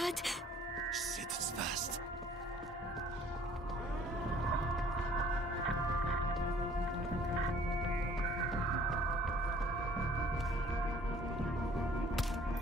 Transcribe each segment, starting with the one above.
that? Shit, it's fast.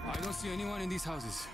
I don't see anyone in these houses.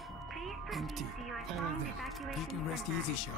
Empty. All of them. You can rest easy, Shaw.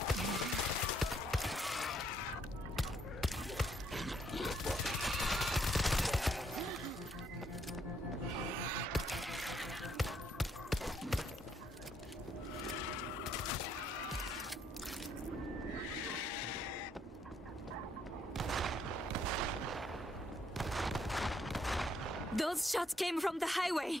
Those shots came from the highway.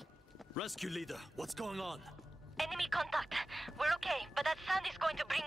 Rescue leader, what's going on? Enemy contact. We're okay, but that sand is going to bring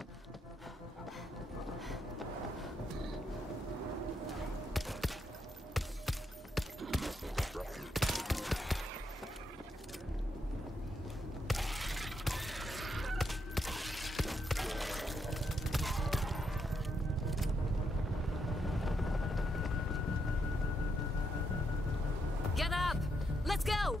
go!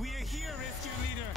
We are here, rescue leader!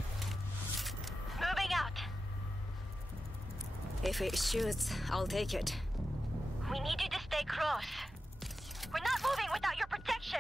Moving out. If it shoots, I'll take it. We need you to stay close. We're not moving without your protection.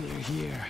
They're here.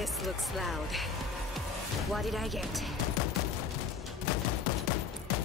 This looks loud. What did I get?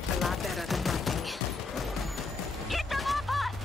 A lot better than nothing. Hit them off us!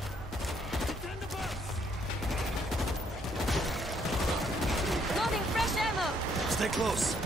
Loading fresh ammo! Stay close!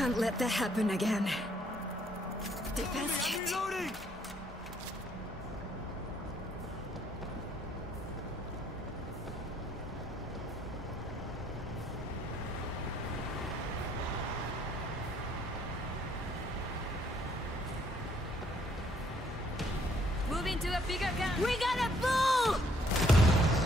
Can't let that happen again. Defense kit. Moving to a bigger gun. We gotta move!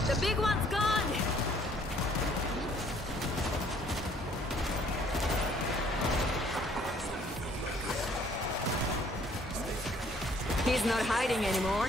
The big one's gone! He's not hiding anymore.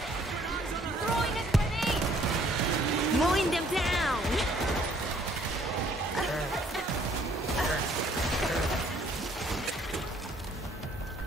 Throwing a grenade! Mowing them down!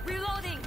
Reloading!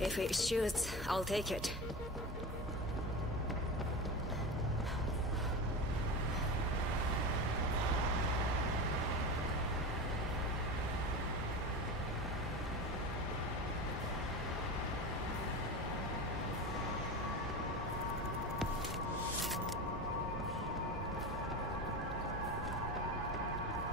If it shoots, I'll take it.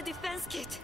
A defense kit!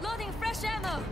Loading fresh ammo!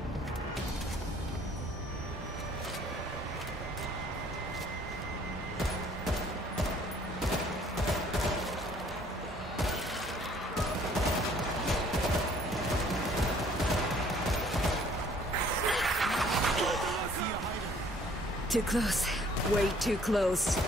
Too close. Way too close.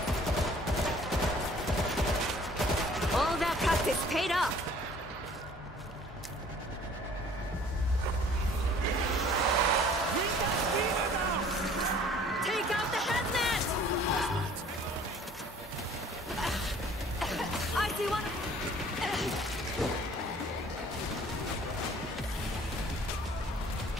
All that practice paid off.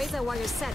Razor wire set.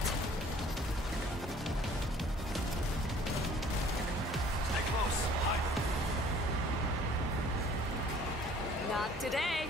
Stay close. Hide. Not today.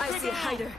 I see a hider.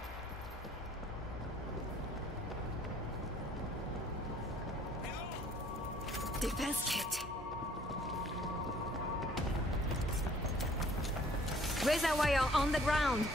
Razor wire on the ground.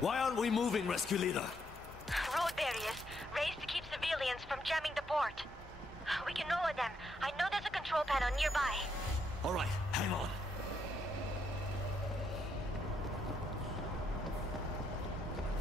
Why aren't we moving, Rescue Leader? nearby. All right, hang on.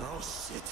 Oh, shit.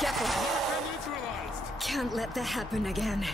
Careful. Can't let that happen again.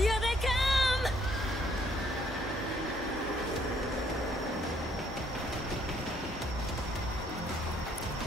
Here they come!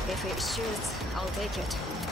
If it shoots, I'll take it.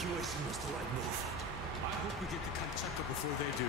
Evacuation was the right move. I hope we get to Kamchatka before they do.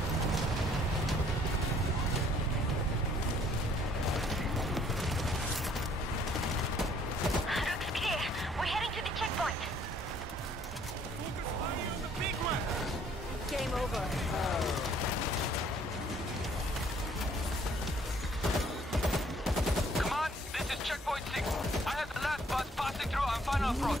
Negative.